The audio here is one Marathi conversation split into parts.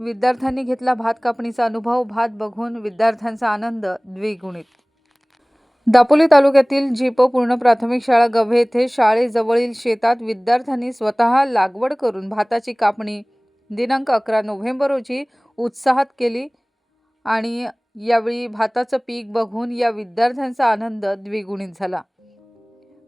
विद्यार्थ्यांनी घेतला भात कापणीचा अनुभव. भात बघून विद्यार्थ्यांचा आनंद द्विगुणित. दापोली तालुक्यातील जीपपूर्ण प्राथमिक शाळा गव्हे येथे शाळेजवळील शेतात विद्यार्थ्यांनी स्वतः लागवड करून भाताची कापणी दिनांक अकरा नोव्हेंबर रोजी उत्साहात केली आणि यावेळी भाताचं पीक बघून या विद्यार्थ्यांचा आनंद द्विगुणित झाला.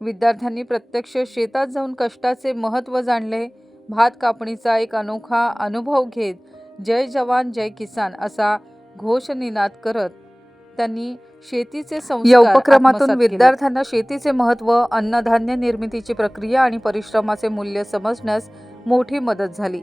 विद्यार्थ्यांनी प्रत्यक्ष शेतात जाऊन कष्टाचे महत्त्व जाणले. भात कापणीचा एक अनोखा अनुभव घेत जय जवान जय किसान असा घोषनिनाद करत त्यांनी शेतीचे या उपक्रमातून विद्यार्थ्यांना शेतीचे महत्त्व अन्नधान्य निर्मितीची प्रक्रिया आणि परिश्रमाचे मूल्य समजण्यास मोठी मदत झाली.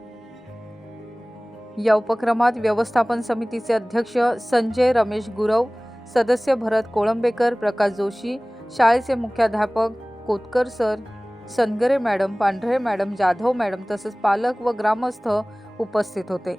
या उपक्रमात व्यवस्थापन समितीचे अध्यक्ष संजय रमेश गुरव सदस्य भरत कोळंबेकर प्रकाश जोशी शाळेचे मुख्याध्यापक Kotkar sir Sangare madam Pandhare madam Jadhav madam तसेच पालक व ग्रामस्थ उपस्थित होते.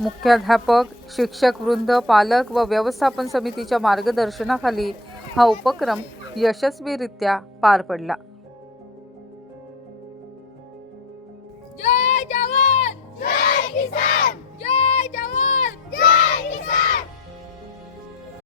मुख्याध्यापक शिक्षक वृंद पालक व व्यवस्थापन समितीच्या मार्गदर्शनाखाली हा उपक्रम यशस्वीरित्या पार पडला.